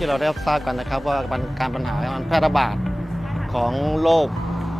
ที่เราได้ทราบกันนะครับ ว่าการปัญหาการแพร่ระบาดของโรค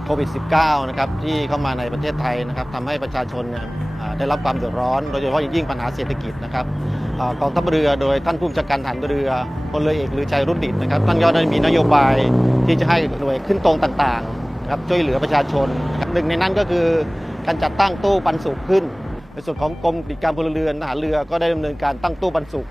โควิด -19 นะครับที่เข้ามาในประเทศไทยนะครับทำให้ประชาชนเนี่ยได้รับความเดือดร้อนโดยเฉพาะอย่างยิ่งปัญหาเศรษฐกิจนะครับกองทัพเรือโดยท่านผู้บัญชาการฐานเรือพลเรือเอกลือชัยรุ่นดิตนะครับท่านก็ได้มีนโยบายที่จะให้หน่วยขึ้นตรงต่างๆนะครับช่วยเหลือประชาชนหนึ่งในนั้นก็คือการจัดตั้งตู้ปันสุขขึ้น ในส่วนของกรมกิจการพลเรือนทหารเรือก็ได้ดำเนินการตั้งตู้ปันสุข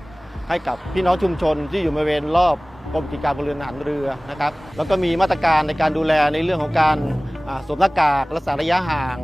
ให้กับพี่น้องชุมชนที่อยู่บริเวณรอบกรมกิจการพลเรือนหานเรือนะครับ แล้วก็มีมาตรการในการดูแลในเรื่องของการสวมหน้ากากรักษาระยะห่าง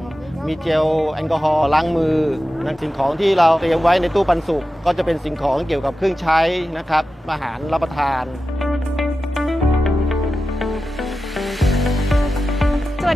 มีเจลแอลกอฮอล์ล้างมือนั่นสิ่งของที่เราเตรียมไว้ในตู้ปันสุกก็จะเป็นสิ่งของเกี่ยวกับเครื่องใช้นะครับอาหารรับประทาน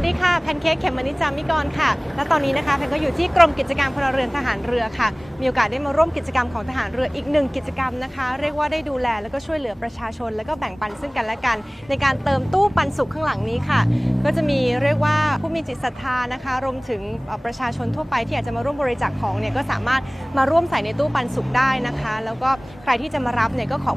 วัสดีค่ะแพนเค้กเขมมนิจามิกรค่ะ และตอนนี้นะคะแพนก็อยู่ที่กรมกิจการพลเรือนทหารเรือค่ะ มีโอกาสได้มาร่วมกิจกรรมของทหารเรืออีกหนึ่งกิจกรรมนะคะ เรียกว่าได้ดูแลแล้วก็ช่วยเหลือประชาชน แล้วก็แบ่งปันซึ่งกันและกัน ในการเติมตู้ปันสุขข้างหลังนี้ค่ะ ก็จะมีเรียกว่าผู้มีจิตศรัทธานะคะรวมถึงประชาชนทั่วไปที่อยากจะมาร่วมบริจาคของเนี่ยก็สามารถมาร่วมใส่ในตู้ปันสุขได้นะคะ แล้วก็ใครที่จะมารับเนี่ยก็ขอ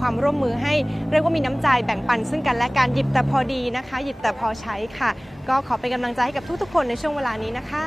ความร่วมมือให้ เรียกว่ามีน้ำใจแบ่งปันซึ่งกันและกันหยิบแต่พอดีนะคะ หยิบแต่พอใช้ค่ะ ก็ขอเป็นกำลังใจให้กับทุกๆคนในช่วงเวลานี้นะคะ